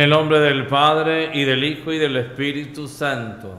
El nombre del Padre y del Hijo y del Espíritu Santo.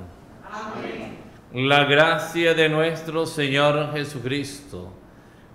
La gracia de nuestro Señor Jesucristo,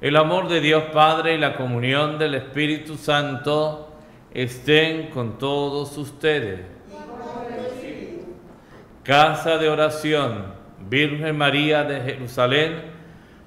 el amor de Dios Padre y la comunión del Espíritu Santo estén con todos ustedes. Casa de oración, Virgen María de Jerusalén,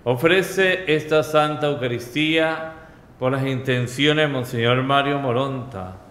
ofrece esta Santa Eucaristía por las intenciones de Monseñor Mario Moronta,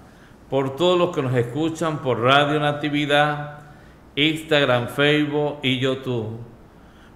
por todos los que nos escuchan por Radio Natividad, Instagram, Facebook y YouTube,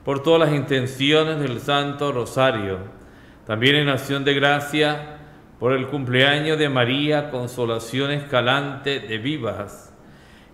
por todas las intenciones del Santo Rosario, también en acción de gracia por el cumpleaños de María Consolación Escalante de Vivas,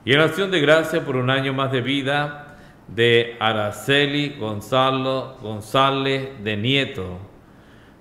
y en acción de gracia por un año más de vida de Araceli Gonzalo González de Nieto.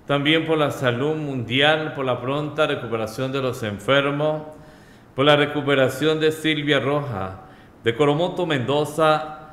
También por la salud mundial, por la pronta recuperación de los enfermos, por la recuperación de Silvia Roja, de Coromoto Mendoza,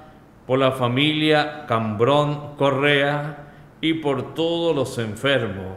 por la familia Cambrón Correa y por todos los enfermos.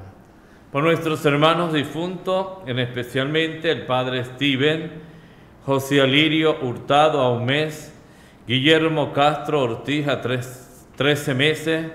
Por nuestros hermanos difuntos, en especialmente el padre Steven, José Alirio Hurtado a un mes, Guillermo Castro Ortiz a tres, 13 meses,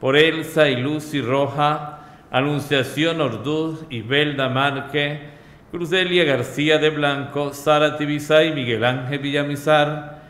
por Elsa y Lucy Roja, Anunciación Orduz, Isbelda Márquez, Cruzelia García de Blanco, Sara Tibisay, Miguel Ángel Villamizar,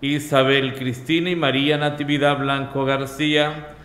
Isabel Cristina y María Natividad Blanco García,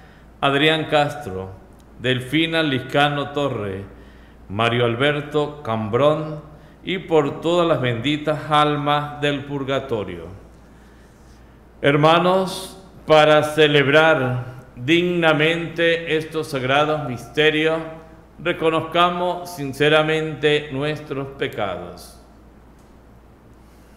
Adrián Castro, Delfina Liscano Torre, Mario Alberto Cambrón, y por todas las benditas almas del purgatorio. Hermanos, para celebrar dignamente estos sagrados misterios, reconozcamos sinceramente nuestros pecados.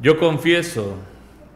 Yo confieso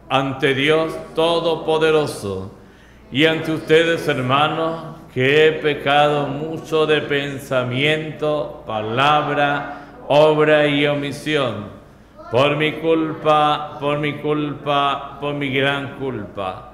ante Dios Todopoderoso y ante ustedes, hermanos, que he pecado mucho de pensamiento, palabra, obra y omisión. Por mi culpa, por mi culpa, por mi gran culpa.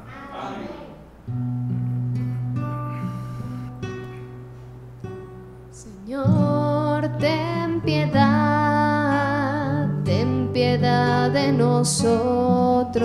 De nosotros,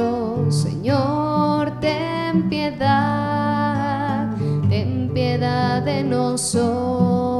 Señor, ten piedad, ten piedad de nosotros.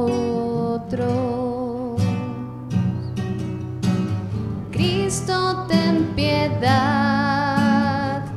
Cristo, ten piedad,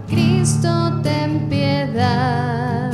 Cristo, ten piedad,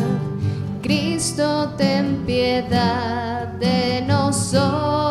Cristo, ten piedad de nosotros.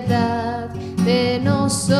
De nosotros.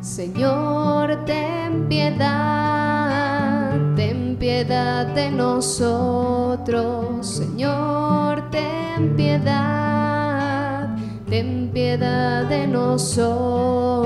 Señor, ten piedad, ten piedad de nosotros. Señor, ten piedad, ten piedad de nosotros.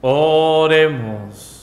Oremos.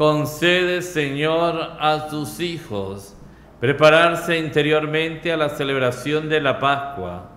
Concede, Señor, a tus hijos prepararse interiormente a la celebración de la Pascua,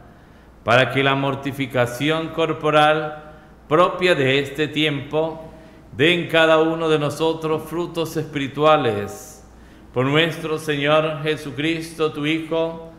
para que la mortificación corporal propia de este tiempo dé en cada uno de nosotros frutos espirituales. Por nuestro Señor Jesucristo, tu Hijo,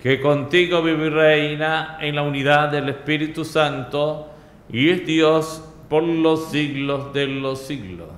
que contigo vive y reina en la unidad del Espíritu Santo, y es Dios por los siglos de los siglos.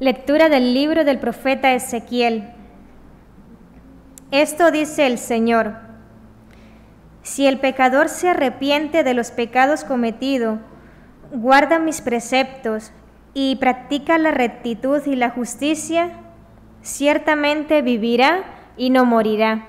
Lectura del libro del profeta Ezequiel. Esto dice el Señor. Si el pecador se arrepiente de los pecados cometidos, guarda mis preceptos y practica la rectitud y la justicia, ciertamente vivirá y no morirá.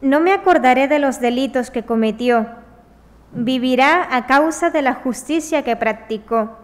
No me acordaré de los delitos que cometió, vivirá a causa de la justicia que practicó.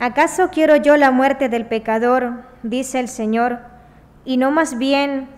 ¿Acaso quiero yo la muerte del pecador, dice el Señor, y no más bien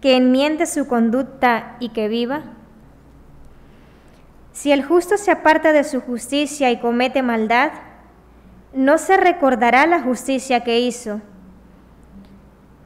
que enmiende su conducta y que viva? Si el justo se aparta de su justicia y comete maldad, no se recordará la justicia que hizo.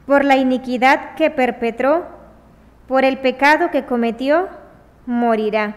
Por la iniquidad que perpetró, por el pecado que cometió, morirá.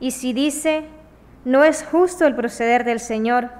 Y si dice, no es justo el proceder del Señor,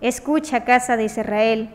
Escucha, casa de Israel,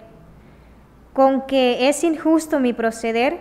con que es injusto mi proceder,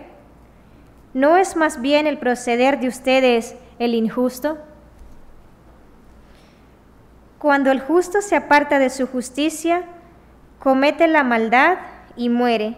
¿no es más bien el proceder de ustedes el injusto? Cuando el justo se aparta de su justicia, comete la maldad y muere.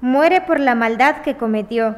Muere por la maldad que cometió.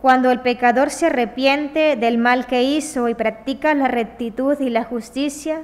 Cuando el pecador se arrepiente del mal que hizo y practica la rectitud y la justicia,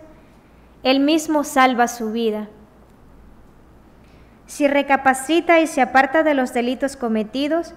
él mismo salva su vida. Si recapacita y se aparta de los delitos cometidos,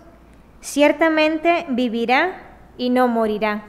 ciertamente vivirá y no morirá.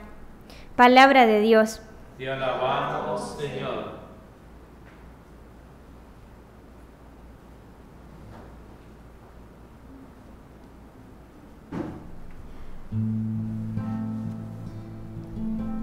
Palabra de Dios. Te alabamos, Señor.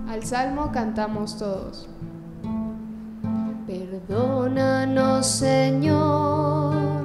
Al salmo cantamos todos. Perdónanos, Señor,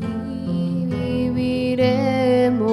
y viviremos.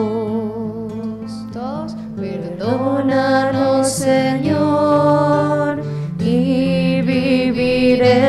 Todos. Perdónanos, Señor, y viviremos.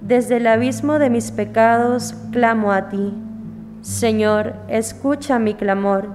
Desde el abismo de mis pecados clamo a ti. Señor, escucha mi clamor,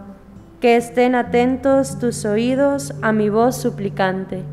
que estén atentos tus oídos a mi voz suplicante.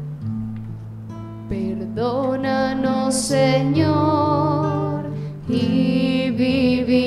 Perdónanos, Señor, y viviremos.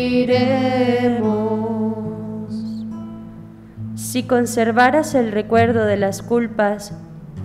Si conservaras el recuerdo de las culpas,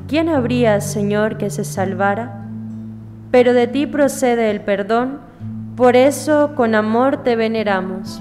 ¿quién habría, Señor, que se salvara? Pero de ti procede el perdón, por eso con amor te veneramos.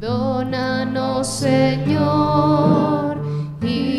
Perdónanos, Señor, y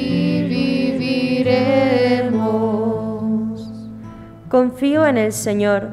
Confío en el Señor,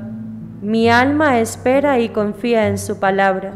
mi alma espera y confía en su palabra.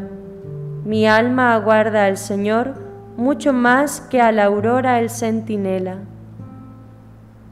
Mi alma aguarda al Señor mucho más que a la aurora el centinela.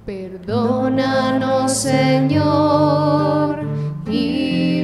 Perdónanos, Señor, y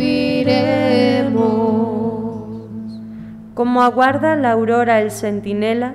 viviremos. Como aguarda la aurora el centinela,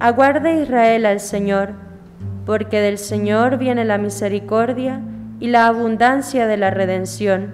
aguarda Israel al Señor, porque del Señor viene la misericordia y la abundancia de la redención,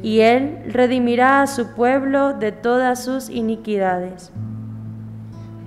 y Él redimirá a su pueblo de todas sus iniquidades.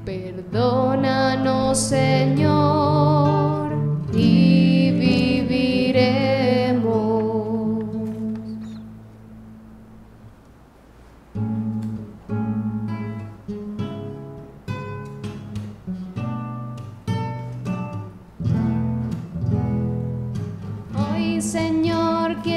Perdónanos, Señor, y viviremos.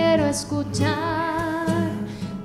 Quiero escuchar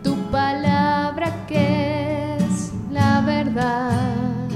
tu palabra que es la verdad.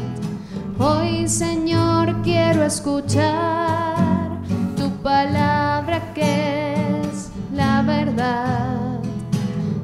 Hoy, Señor, quiero escuchar tu palabra que es la verdad.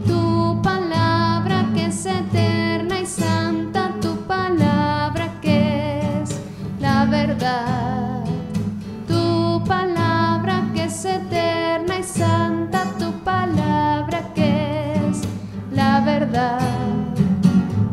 Tu palabra que es eterna y santa, tu palabra que es la verdad.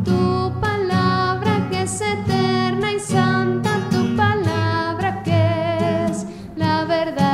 Tu palabra que es eterna y santa, tu palabra que es la verdad.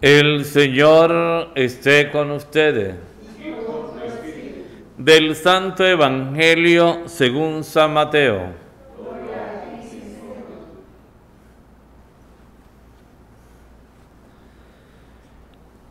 El Señor esté con ustedes. Del Santo Evangelio según San Mateo.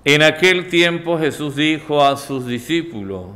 En aquel tiempo Jesús dijo a sus discípulos,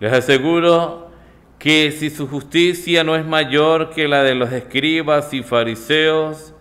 les aseguro que si su justicia no es mayor que la de los escribas y fariseos,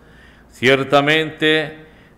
ciertamente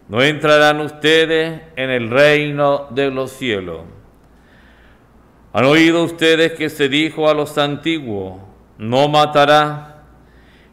no entrarán ustedes en el reino de los cielos. Han oído ustedes que se dijo a los antiguos, no matará,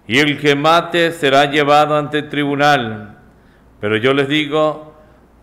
y el que mate será llevado ante el tribunal. Pero yo les digo,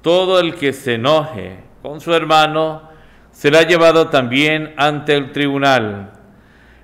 todo el que se enoje con su hermano será llevado también ante el tribunal.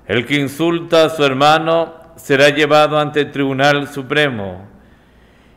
El que insulta a su hermano será llevado ante el tribunal supremo.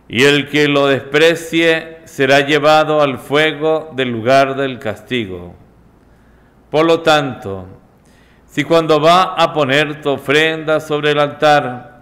Y el que lo desprecie será llevado al fuego del lugar del castigo. Por lo tanto, si cuando va a poner tu ofrenda sobre el altar,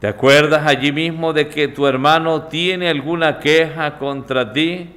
te acuerdas allí mismo de que tu hermano tiene alguna queja contra ti,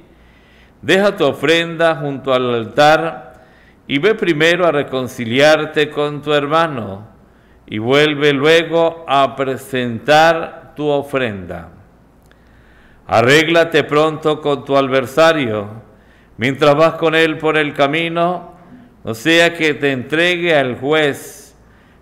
deja tu ofrenda junto al altar y ve primero a reconciliarte con tu hermano y vuelve luego a presentar tu ofrenda. Arréglate pronto con tu adversario mientras vas con él por el camino, no sea que te entregue al juez,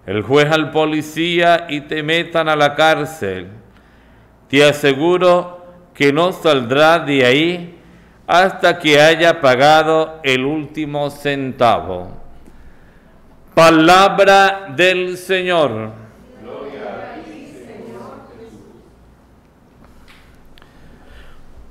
el juez al policía y te metan a la cárcel. Te aseguro que no saldrá de ahí hasta que haya pagado el último centavo. Palabra del Señor.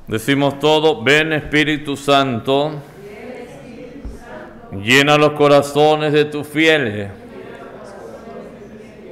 Decimos todo, ven Espíritu Santo, llena los corazones de tus fieles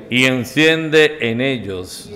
y enciende en ellos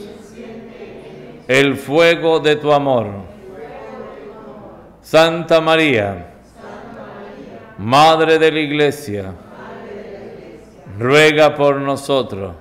el fuego de tu amor. Santa María, Madre de la Iglesia, ruega por nosotros.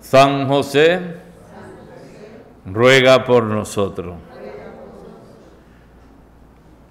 San José, ruega por nosotros.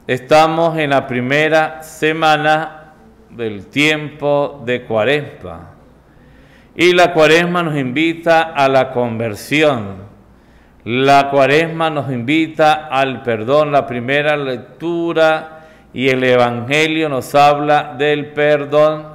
Estamos en la primera semana del tiempo de Cuaresma. Y la Cuaresma nos invita a la conversión. La Cuaresma nos invita al perdón. La primera lectura y el Evangelio nos habla del perdón.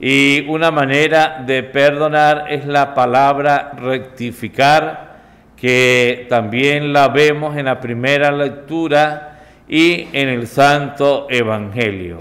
Y una manera de perdonar es la palabra rectificar, que también la vemos en la primera lectura y en el Santo Evangelio.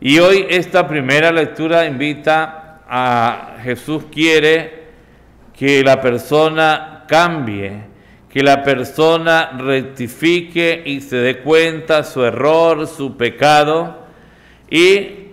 Y hoy esta primera lectura invita a Jesús quiere que la persona cambie, que la persona rectifique y se dé cuenta su error, su pecado y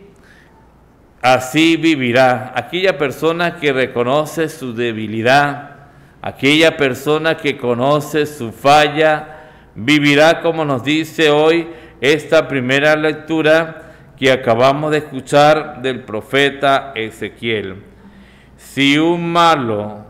así vivirá. Aquella persona que reconoce su debilidad, aquella persona que conoce su falla, vivirá como nos dice hoy esta primera lectura que acabamos de escuchar del profeta Ezequiel. Si un malo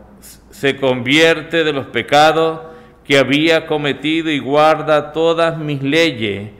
se convierte de los pecados que había cometido y guarda todas mis leyes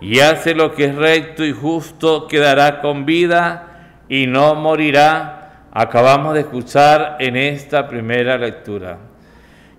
y hace lo que es recto y justo, quedará con vida y no morirá. Acabamos de escuchar en esta primera lectura.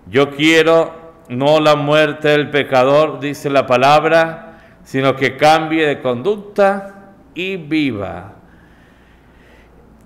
Yo quiero no la muerte del pecador, dice la palabra, sino que cambie de conducta y viva.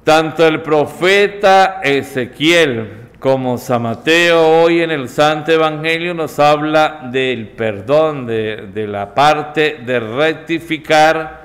Tanto el profeta Ezequiel como San Mateo hoy en el Santo Evangelio nos habla del perdón, de, de, la parte de rectificar.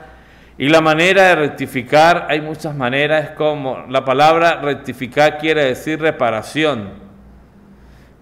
Y la manera de rectificar, hay muchas maneras, como la palabra rectificar quiere decir reparación,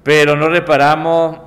pero no reparamos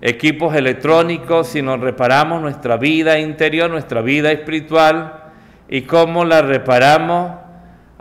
equipos electrónicos, sino reparamos nuestra vida interior, nuestra vida espiritual, y cómo la reparamos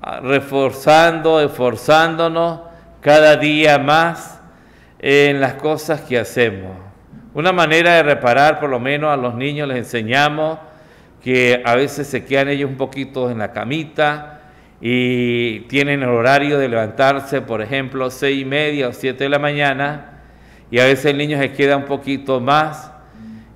ah, reforzando, esforzándonos cada día más en las cosas que hacemos. Una manera de reparar, por lo menos a los niños les enseñamos que a veces se quedan ellos un poquito en la camita y tienen el horario de levantarse, por ejemplo, seis y media o siete de la mañana, y a veces el niño se queda un poquito más,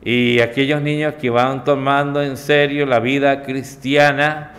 y aquellos niños que van tomando en serio la vida cristiana,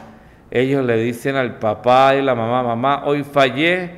ellos le dicen al papá y la mamá, mamá, hoy fallé,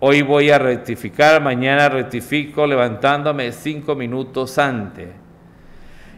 hoy voy a rectificar, mañana rectifico levantándome cinco minutos antes.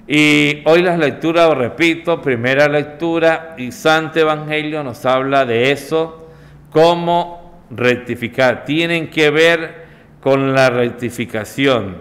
Y hoy las lecturas, repito, primera lectura y Santo Evangelio nos habla de eso, cómo rectificar. Tienen que ver con la rectificación.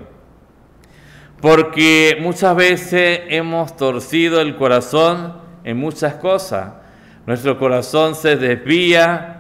Porque muchas veces hemos torcido el corazón en muchas cosas. Nuestro corazón se desvía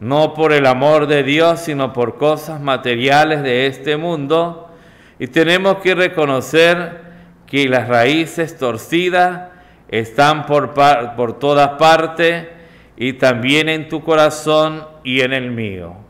no por el amor de Dios, sino por cosas materiales de este mundo. Y tenemos que reconocer que las raíces torcidas están por, por todas partes y también en tu corazón y en el mío.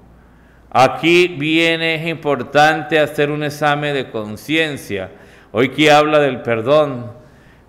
Aquí viene, es importante hacer un examen de conciencia. Hoy que habla del perdón,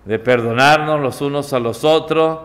de perdonarnos los unos a los otros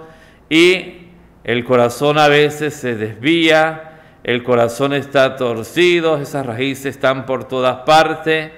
y el corazón a veces se desvía, el corazón está torcido, esas raíces están por todas partes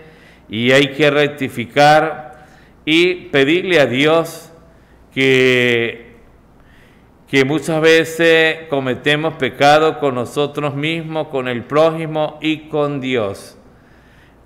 y hay que rectificar y pedirle a Dios que, que muchas veces cometemos pecado con nosotros mismos, con el prójimo y con Dios.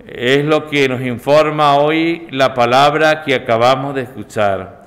Es lo que nos informa hoy la palabra que acabamos de escuchar.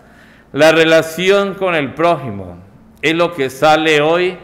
La relación con el prójimo es lo que sale hoy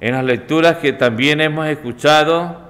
en las lecturas que también hemos escuchado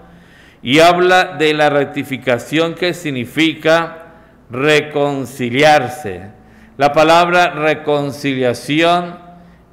y habla de la rectificación que significa reconciliarse. La palabra reconciliación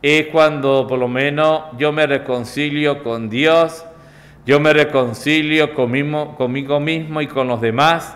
es cuando por lo menos yo me reconcilio con Dios, yo me reconcilio conmigo, conmigo mismo y con los demás,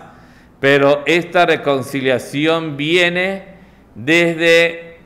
pero esta reconciliación viene desde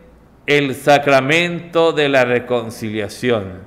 el sacramento de la reconciliación.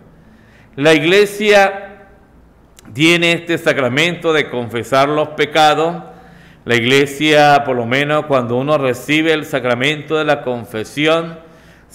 La iglesia tiene este sacramento de confesar los pecados, la iglesia, por lo menos cuando uno recibe el sacramento de la confesión,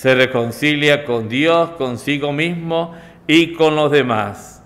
se reconcilia con Dios, consigo mismo y con los demás.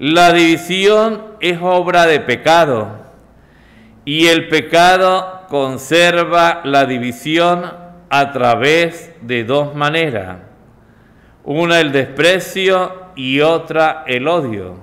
La división es obra de pecado y el pecado conserva la división a través de dos maneras. Una el desprecio y otra el odio.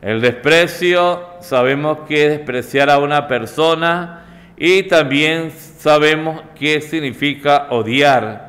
El desprecio sabemos que es despreciar a una persona y también sabemos qué significa odiar.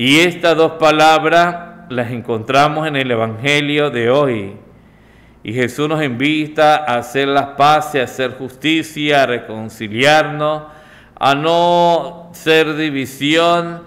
Y estas dos palabras las encontramos en el Evangelio de hoy. Y Jesús nos invita a hacer las paces, a hacer justicia, a reconciliarnos, a no ser división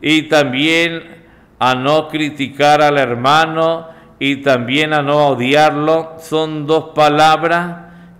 y también a no criticar al hermano y también a no odiarlo son dos palabras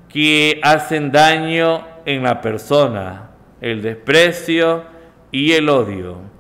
que hacen daño en la persona, el desprecio y el odio.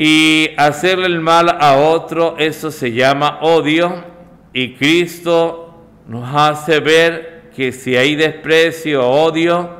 Y hacerle el mal a otro, eso se llama odio. Y Cristo nos hace ver que si hay desprecio o odio,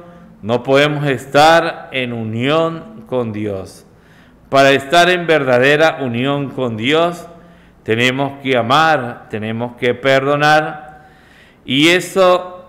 no podemos estar en unión con Dios. Para estar en verdadera unión con Dios, tenemos que amar, tenemos que perdonar. Y eso,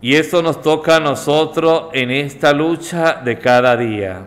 y eso nos toca a nosotros en esta lucha de cada día.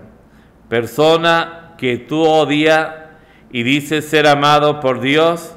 Persona que tú odias y dices ser amado por Dios,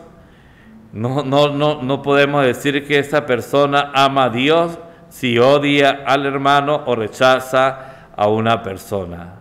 no, no, no, no podemos decir que esa persona ama a Dios si odia al hermano o rechaza a una persona.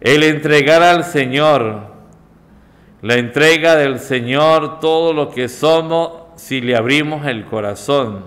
El entregar al Señor, la entrega del Señor, todo lo que somos, si le abrimos el corazón.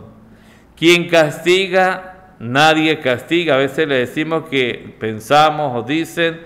Quien castiga, nadie castiga. A veces le decimos que pensamos o dicen,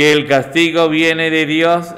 que el castigo viene de Dios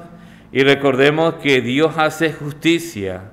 y recordemos que Dios hace justicia.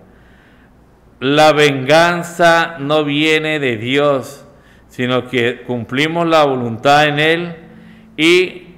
La venganza no viene de Dios, sino que cumplimos la voluntad en Él y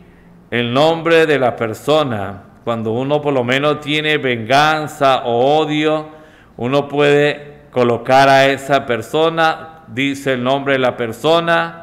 el nombre de la persona. Cuando uno por lo menos tiene venganza o odio, uno puede colocar a esa persona, dice el nombre de la persona,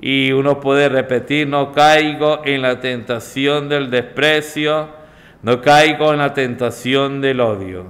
y uno puede repetir, no caigo en la tentación del desprecio, no caigo en la tentación del odio.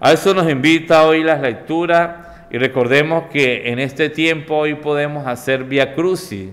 A eso nos invita hoy la lectura y recordemos que en este tiempo hoy podemos hacer via crucis.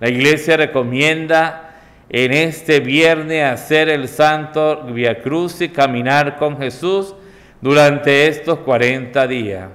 La iglesia recomienda en este viernes hacer el santo via crucis, caminar con Jesús durante estos 40 días.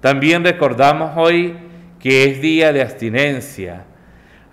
También recordamos hoy que es día de abstinencia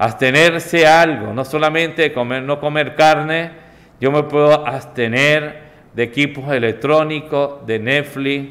abstenerse algo, no solamente comer, no comer carne, yo me puedo abstener de equipos electrónicos, de Netflix,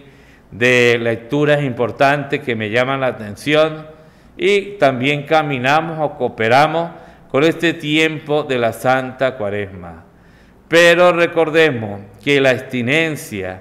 de lecturas importantes que me llaman la atención y también caminamos o cooperamos con este tiempo de la Santa Cuaresma. Pero recordemos que la abstinencia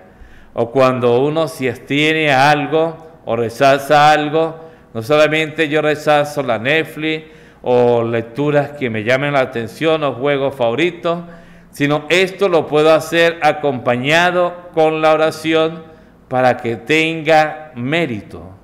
o cuando uno se abstiene a algo o rechaza algo, no solamente yo rechazo la Netflix, o lecturas que me llamen la atención o juegos favoritos, sino esto lo puedo hacer acompañado con la oración para que tenga mérito.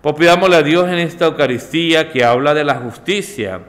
Pues pidámosle a Dios en esta Eucaristía que habla de la justicia,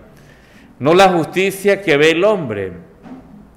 no la justicia que ve el hombre.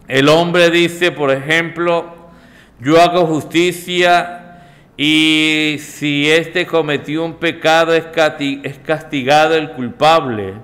El hombre dice, por ejemplo, yo hago justicia y si éste cometió un pecado es castigado el culpable.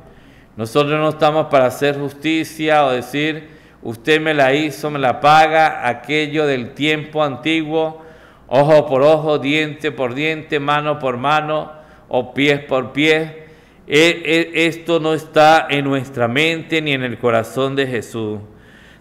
Nosotros no estamos para hacer justicia o decir, usted me la hizo, me la paga, aquello del tiempo antiguo, ojo por ojo, diente por diente, mano por mano o pies por pie. E, e, esto no está en nuestra mente ni en el corazón de Jesús.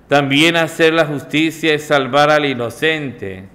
También hacer la justicia es salvar al inocente.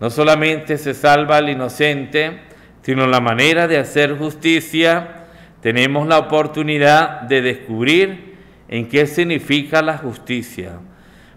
No solamente se salva al inocente, sino la manera de hacer justicia tenemos la oportunidad de descubrir en qué significa la justicia.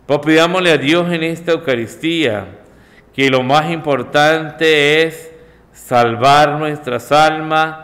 Pues pidámosle a Dios en esta Eucaristía que lo más importante es salvar nuestras almas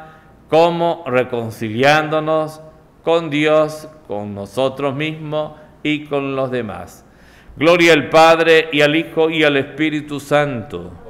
como reconciliándonos con Dios, con nosotros mismos y con los demás. Gloria al Padre y al Hijo y al Espíritu Santo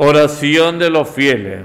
Oración de los fieles.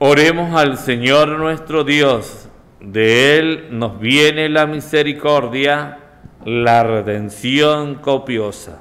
Oremos al Señor nuestro Dios. De Él nos viene la misericordia, la redención copiosa.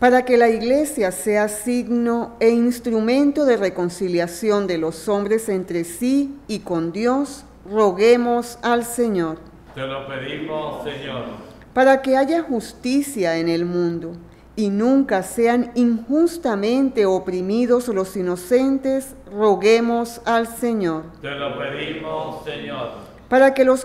Para que la Iglesia sea signo e instrumento de reconciliación de los hombres entre sí y con Dios, roguemos al Señor. Te lo pedimos, Señor. Para que haya justicia en el mundo y nunca sean injustamente oprimidos los inocentes, roguemos al Señor. Te lo pedimos, Señor. Para que los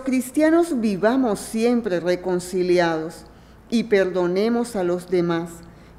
cristianos vivamos siempre reconciliados y perdonemos a los demás,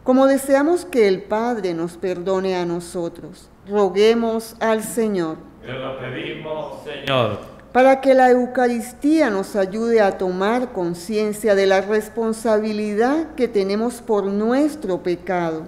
como deseamos que el Padre nos perdone a nosotros. Roguemos al Señor. Te lo pedimos, Señor para que la Eucaristía nos ayude a tomar conciencia de la responsabilidad que tenemos por nuestro pecado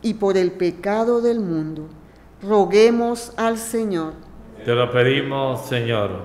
y por el pecado del mundo. Roguemos al Señor. Te lo pedimos, Señor,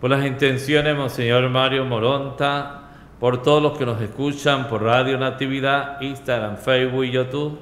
por las intenciones, Monseñor Mario Moronta, por todos los que nos escuchan por Radio Natividad, Instagram, Facebook y YouTube,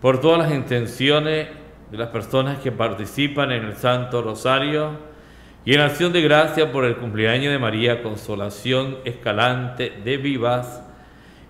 por todas las intenciones de las personas que participan en el Santo Rosario, y en acción de gracia por el cumpleaños de María Consolación Escalante de Vivas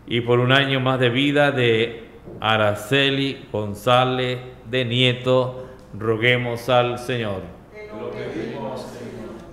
y por un año más de vida de Araceli González de Nieto, roguemos al Señor.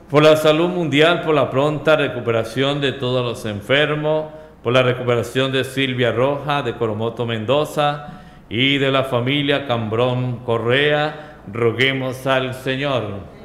Por la salud mundial, por la pronta recuperación de todos los enfermos, por la recuperación de Silvia Roja, de Coromoto Mendoza y de la familia Cambrón Correa, roguemos al Señor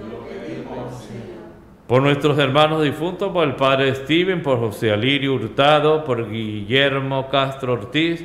por nuestros hermanos difuntos, por el padre Steven, por José Alirio Hurtado, por Guillermo Castro Ortiz,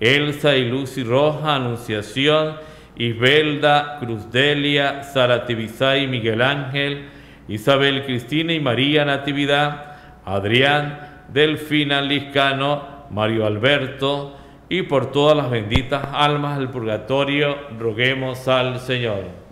Elsa y Lucy Roja, Anunciación, Isbelda, Cruzdelia, Sara Tibizay, Miguel Ángel, Isabel Cristina y María Natividad, Adrián, Delfina Liscano, Mario Alberto, y por todas las benditas almas del purgatorio, roguemos al Señor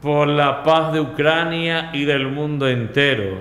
por la paz de Ucrania y del mundo entero,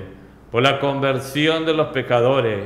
por la conversión de los pecadores,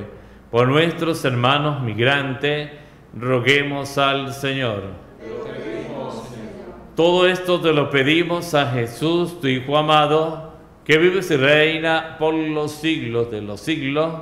por nuestros hermanos migrantes, roguemos al Señor. Todo esto te lo pedimos a Jesús, tu Hijo amado, que vives y reina por los siglos de los siglos.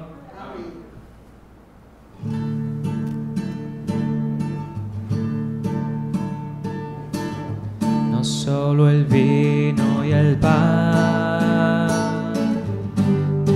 Solo el vino y el pan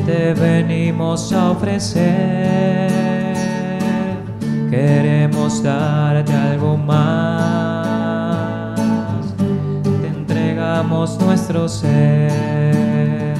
te venimos a ofrecer. Queremos darte algo más. Te entregamos nuestro ser,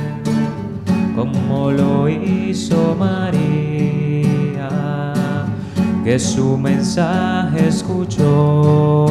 como lo hizo María, que su mensaje escuchó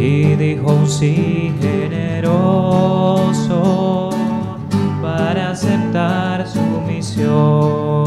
y dijo un sí generoso para aceptar su misión,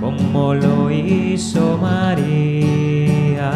como lo hizo María,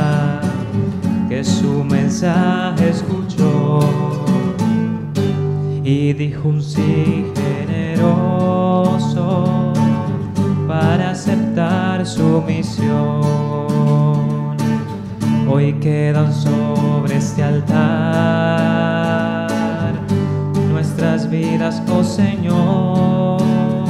que su mensaje escuchó. Y dijo un sí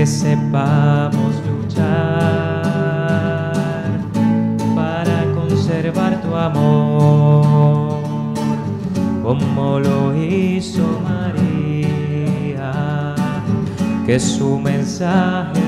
que sepamos luchar para conservar tu amor, como lo hizo María, que su mensaje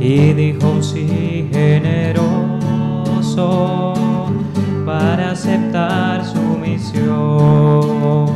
y dijo un sí generoso para aceptar su misión,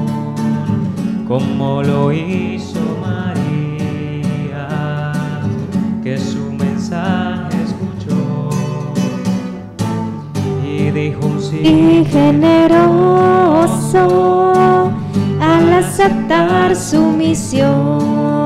como lo hizo sí generoso al aceptar su misión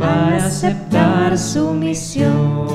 para aceptar su misión.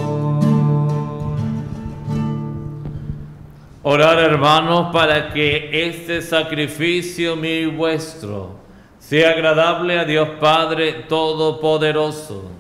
Orar hermanos para que este sacrificio mío y vuestro sea agradable a Dios Padre Todopoderoso.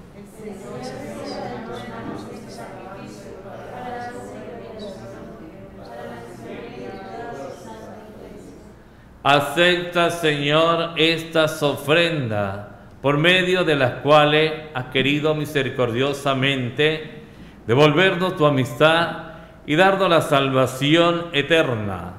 Acepta, Señor, estas ofrendas por medio de las cuales has querido misericordiosamente devolvernos tu amistad y darnos la salvación eterna.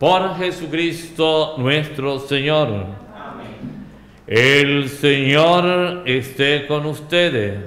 Por Jesucristo nuestro Señor. Amén. El Señor esté con ustedes.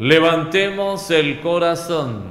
Levantemos el corazón.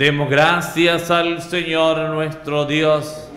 Demos gracias al Señor nuestro Dios.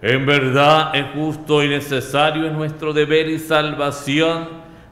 En verdad es justo y necesario en nuestro deber y salvación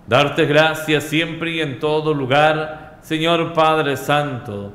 darte gracias siempre y en todo lugar, Señor Padre Santo,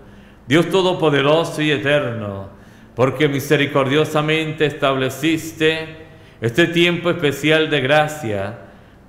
Dios Todopoderoso y Eterno, porque misericordiosamente estableciste este tiempo especial de gracia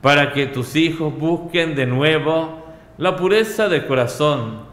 para que tus hijos busquen de nuevo la pureza de corazón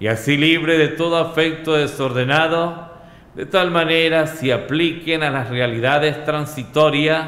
y así libre de todo afecto desordenado, de tal manera se apliquen a las realidades transitorias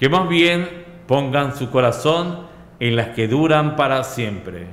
que más bien pongan su corazón en las que duran para siempre.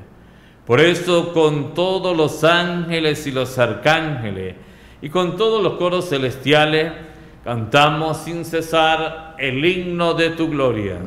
Por eso con todos los ángeles y los arcángeles y con todos los coros celestiales cantamos sin cesar el himno de tu gloria.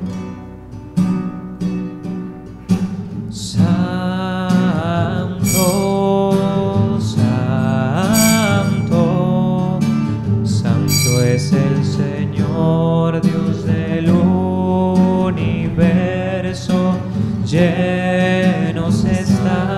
Llenos están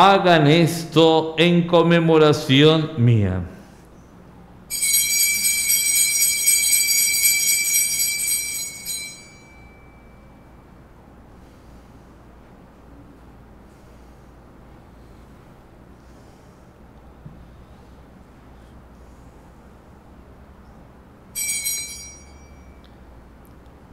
Hagan esto en conmemoración mía.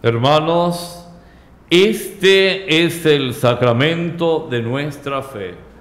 Hermanos, este es el sacramento de nuestra fe.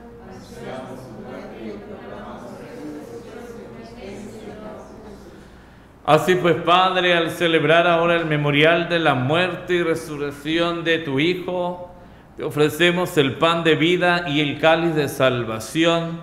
Así pues, Padre, al celebrar ahora el memorial de la muerte y resurrección de tu Hijo, te ofrecemos el pan de vida y el cáliz de salvación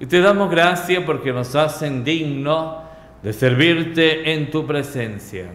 y te damos gracias porque nos hacen dignos de servirte en tu presencia.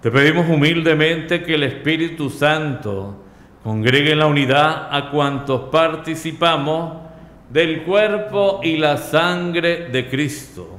Te pedimos humildemente que el Espíritu Santo, Congregue en la unidad a cuantos participamos del cuerpo y la sangre de Cristo.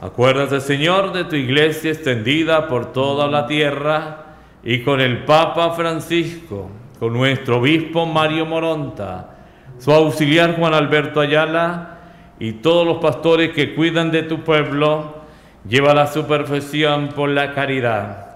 Acuérdate, Señor, de tu iglesia extendida por toda la tierra y con el Papa Francisco, con nuestro obispo Mario Moronta, su auxiliar Juan Alberto Ayala y todos los pastores que cuidan de tu pueblo, lleva a su perfección por la caridad.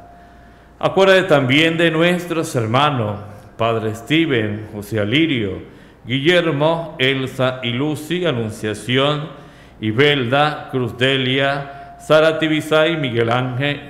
Acuérdate también de nuestros hermanos Padre Steven, José Alirio, Guillermo, Elsa y Lucy, Anunciación, Ibelda, Cruzdelia, Sara Tibisay, Miguel Ángel,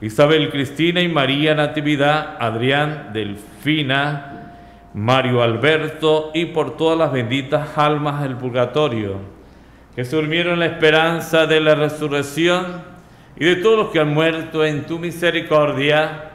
Isabel Cristina y María Natividad, Adrián, Delfina, Mario Alberto y por todas las benditas almas del purgatorio, que se durmieron en la esperanza de la resurrección y de todos los que han muerto en tu misericordia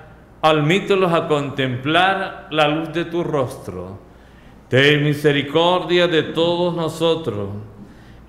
Almítelos a contemplar la luz de tu rostro. Ten misericordia de todos nosotros.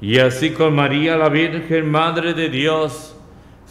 Y así con María la Virgen, Madre de Dios,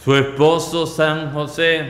su esposo San José,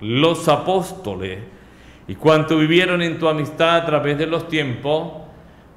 los apóstoles y cuanto vivieron en tu amistad a través de los tiempos,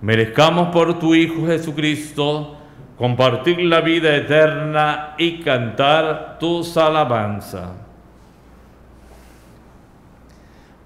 merezcamos por tu Hijo Jesucristo compartir la vida eterna y cantar tus alabanzas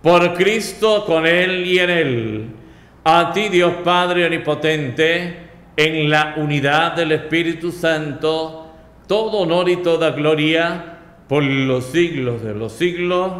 por Cristo, con Él y en Él. A ti, Dios Padre Omnipotente, en la unidad del Espíritu Santo, todo honor y toda gloria por los siglos de los siglos.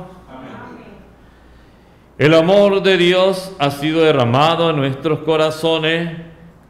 El amor de Dios ha sido derramado en nuestros corazones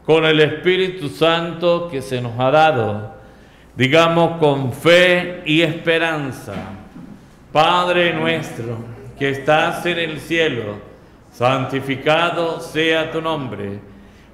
con el Espíritu Santo que se nos ha dado. Digamos con fe y esperanza. Padre nuestro que estás en el cielo, santificado sea tu nombre.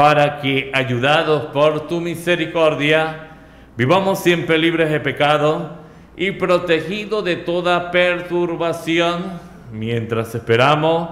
para que, ayudados por tu misericordia, vivamos siempre libres de pecado y protegidos de toda perturbación, mientras esperamos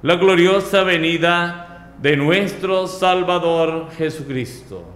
la gloriosa venida de nuestro Salvador Jesucristo.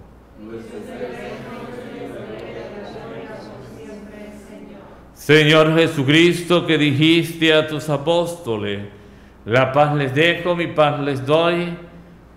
Señor Jesucristo, que dijiste a tus apóstoles, la paz les dejo, mi paz les doy,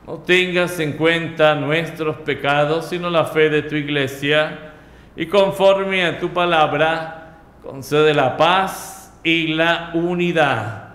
no tengas en cuenta nuestros pecados, sino la fe de tu iglesia, y conforme a tu palabra, concede la paz y la unidad.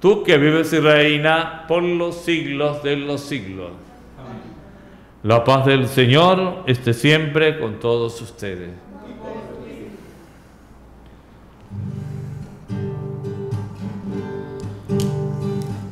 Tú que vives y reina por los siglos de los siglos. La paz del Señor esté siempre con todos ustedes.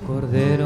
Cordero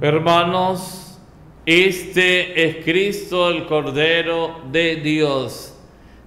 Hermanos, este es Cristo el Cordero de Dios,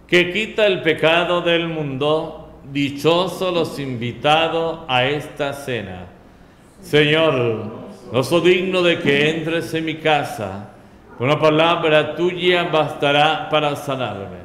que quita el pecado del mundo. Dichosos los invitados a esta cena. Señor, no soy digno de que entres en mi casa. Una palabra tuya bastará para sanarme.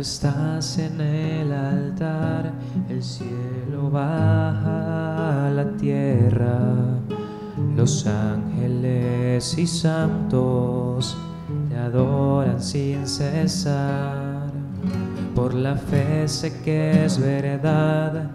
Estás en el altar, el cielo baja a la tierra. Los ángeles y santos te adoran sin cesar. Por la fe sé que es verdad,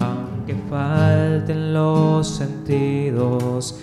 aunque falten los sentidos.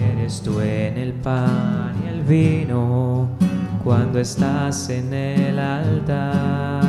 Eres tú en el pan y el vino cuando estás en el altar.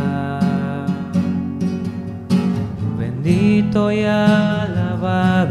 Bendito y alabado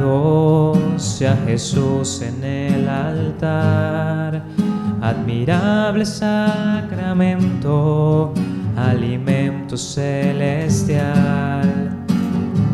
sea Jesús en el altar. Admirable sacramento, alimento celestial.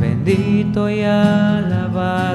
Bendito y alabado,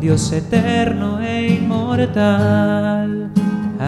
Dios eterno e inmortal.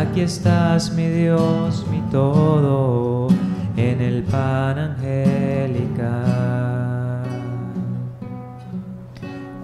Aquí estás, mi Dios, mi todo, en el pan angelical.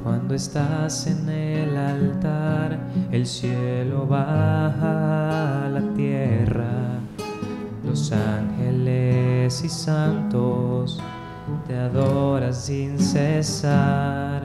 Cuando estás en el altar, el cielo baja a la tierra. Los ángeles y santos te adoran sin cesar.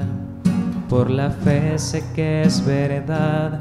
Por la fe sé que es verdad,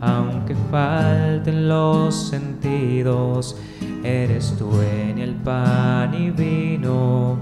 aunque falten los sentidos. Eres tú en el pan y vino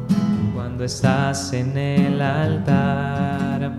cuando estás en el altar.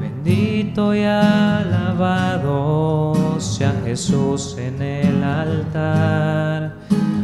Bendito y alabado sea Jesús en el altar.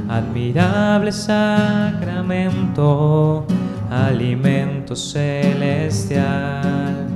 Admirable sacramento, alimento celestial.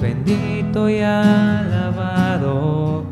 Bendito y alabado,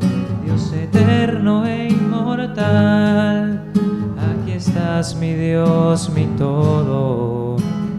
Dios eterno e inmortal. Aquí estás, mi Dios, mi todo,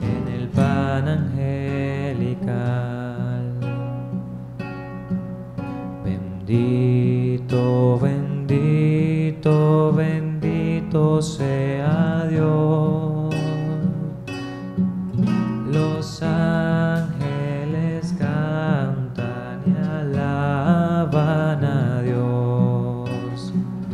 en el pan angelical. Bendito, bendito, bendito sea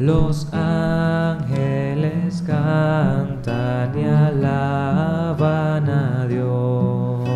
Los ángeles cantan y alaban a Dios.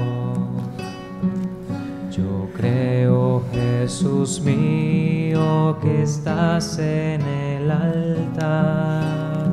Yo creo, Jesús mío, que estás en el altar,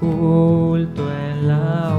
oculto en la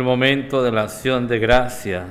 el momento de la acción de gracia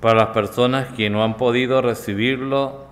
para las personas que no han podido recibirlo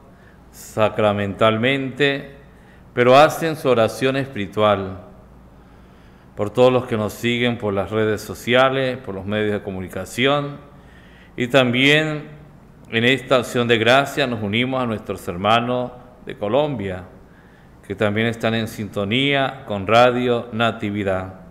sacramentalmente, pero hacen su oración espiritual. Por todos los que nos siguen por las redes sociales, por los medios de comunicación y también en esta acción de gracia nos unimos a nuestros hermanos de Colombia, que también están en sintonía con Radio Natividad.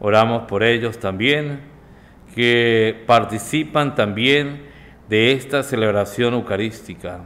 Oramos por ellos también, que participan también de esta celebración eucarística.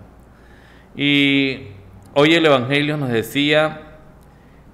Y hoy el Evangelio nos decía,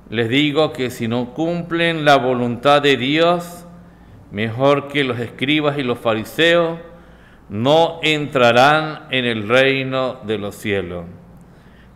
les digo que si no cumplen la voluntad de Dios, mejor que los escribas y los fariseos, no entrarán en el reino de los cielos.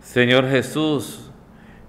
Señor Jesús,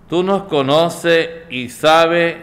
tú nos conoces y sabes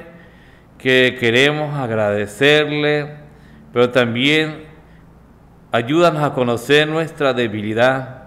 que queremos agradecerle, pero también ayúdanos a conocer nuestra debilidad,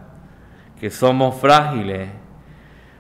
que somos frágiles.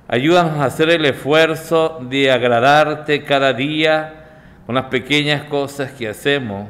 Ayúdanos a hacer el esfuerzo de agradarte cada día con las pequeñas cosas que hacemos,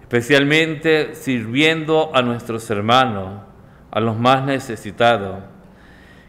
especialmente sirviendo a nuestros hermanos, a los más necesitados.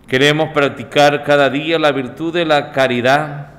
Queremos practicar cada día la virtud de la caridad.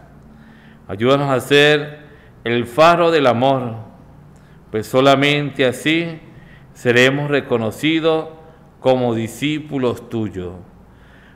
Ayúdanos a ser el faro del amor, pues solamente así seremos reconocidos como discípulos tuyos.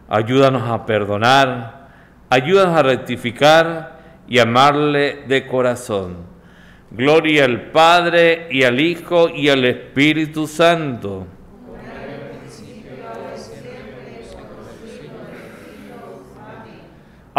Ayúdanos a perdonar, ayúdanos a rectificar y amarle de corazón. Gloria al Padre y al Hijo y al Espíritu Santo.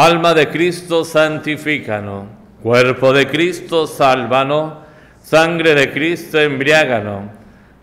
Alma de Cristo, santifícanos. Cuerpo de Cristo, sálvanos. Sangre de Cristo, embriáganos.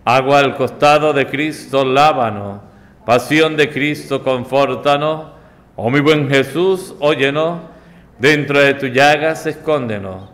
Agua al costado de Cristo, lávanos. Pasión de Cristo, confórtanos. Oh mi buen Jesús, óyenos. Dentro de tu llagas, escóndenos.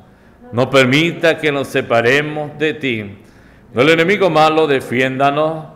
No permita que nos separemos de ti. No el enemigo malo, defiéndanos.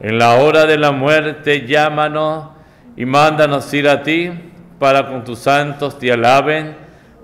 En la hora de la muerte, llámanos y mándanos ir a ti para con tus santos te alaben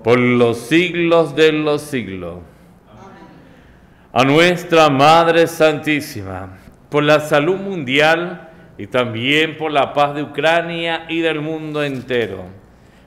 por los siglos de los siglos. A nuestra Madre Santísima, por la salud mundial y también por la paz de Ucrania y del mundo entero.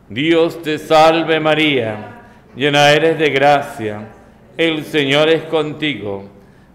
Dios te salve María, llena eres de gracia, el Señor es contigo.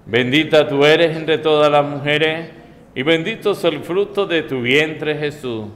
Bendita tú eres entre todas las mujeres y bendito es el fruto de tu vientre Jesús.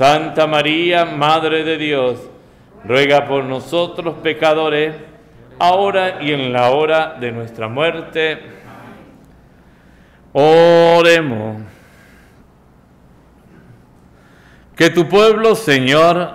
Santa María, Madre de Dios, ruega por nosotros pecadores, ahora y en la hora de nuestra muerte. Oremos. Que tu pueblo, Señor,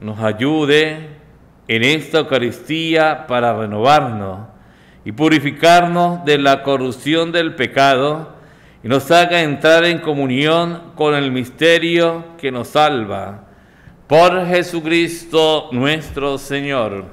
nos ayude en esta Eucaristía para renovarnos y purificarnos de la corrupción del pecado y nos haga entrar en comunión con el misterio que nos salva. Por Jesucristo nuestro Señor.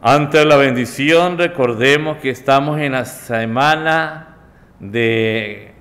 Ante la bendición recordemos que estamos en la semana de,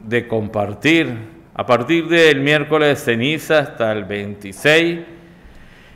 de compartir. A partir del miércoles de ceniza hasta el 26,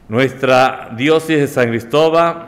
nuestra diócesis de San Cristóbal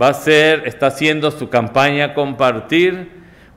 va a ser, está haciendo su campaña compartir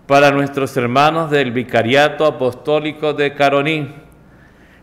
para nuestros hermanos del Vicariato Apostólico de Caroní,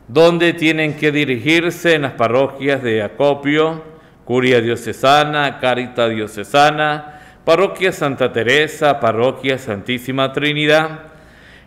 donde tienen que dirigirse en las parroquias de Acopio, Curia Diocesana, Carita Diocesana, Parroquia Santa Teresa, Parroquia Santísima Trinidad,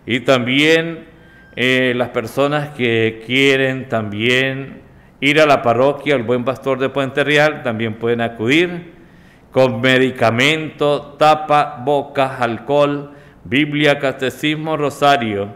y también eh, las personas que quieren también ir a la parroquia El Buen Pastor de Puente Real también pueden acudir con medicamento, tapa, bocas, alcohol, Biblia, Catecismo, Rosario,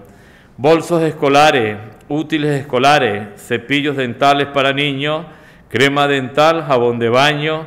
bolsos escolares, útiles escolares, cepillos dentales para niños, crema dental, jabón de baño,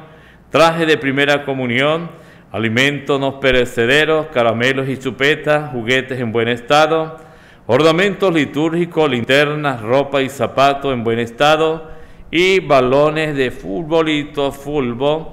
traje de primera comunión, alimentos no perecederos, caramelos y chupetas, juguetes en buen estado, ornamentos litúrgicos, linternas, ropa y zapatos en buen estado y balones de futbolito, fútbol,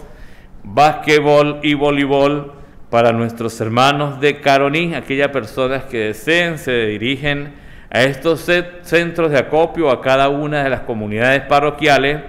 básquetbol y voleibol para nuestros hermanos de Caroní, aquellas personas que deseen, se dirigen a estos centros de acopio, a cada una de las comunidades parroquiales.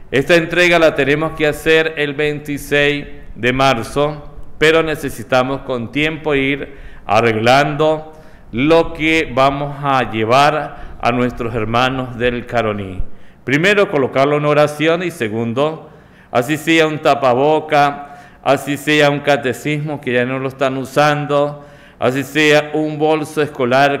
Esta entrega la tenemos que hacer el 26 de marzo, pero necesitamos con tiempo ir arreglando lo que vamos a llevar a nuestros hermanos del Caroní. Primero, colocarlo en oración y segundo, así sea un tapaboca, así sea un catecismo que ya no lo están usando, así sea un bolso escolar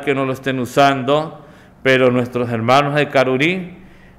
que no lo estén usando, pero nuestros hermanos de Carurí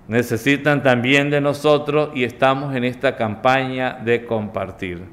necesitan también de nosotros y estamos en esta campaña de compartir.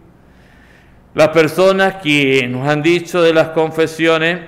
Las personas que nos han dicho de las confesiones,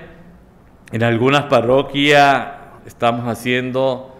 en algunas parroquias estamos haciendo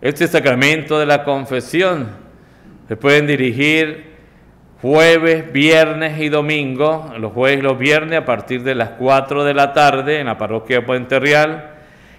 este sacramento de la confesión. Se pueden dirigir jueves, viernes y domingo, los jueves y los viernes a partir de las 4 de la tarde en la parroquia Puente Real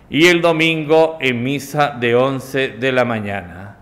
y el domingo en misa de 11 de la mañana.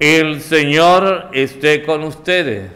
El Señor esté con ustedes.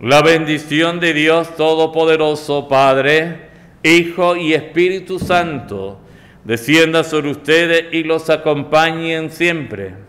La bendición de Dios Todopoderoso, Padre, Hijo y Espíritu Santo, descienda sobre ustedes y los acompañen siempre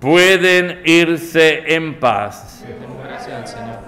pueden irse en paz. Gracias Señor.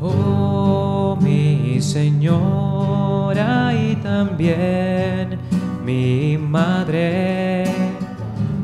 Oh, mi Señora y también mi Madre,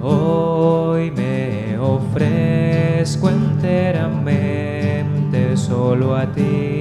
hoy me ofrezco enteramente solo a ti.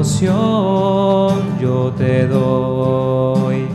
Devoción yo te doy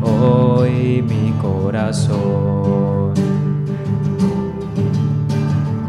hoy mi corazón.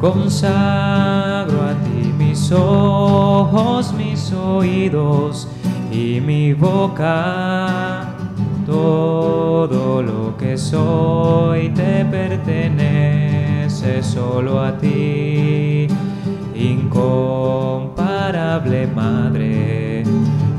Consagro a ti mis ojos, mis oídos y mi boca. Todo lo que soy te pertenece solo a ti. Madre,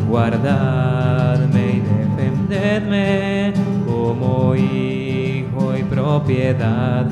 guardadme y defendedme como hijo y propiedad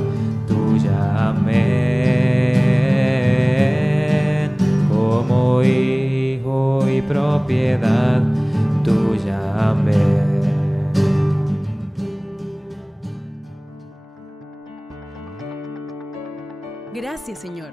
tuya. Amén. Como hijo y propiedad tuya. Amén. Gracias Señor,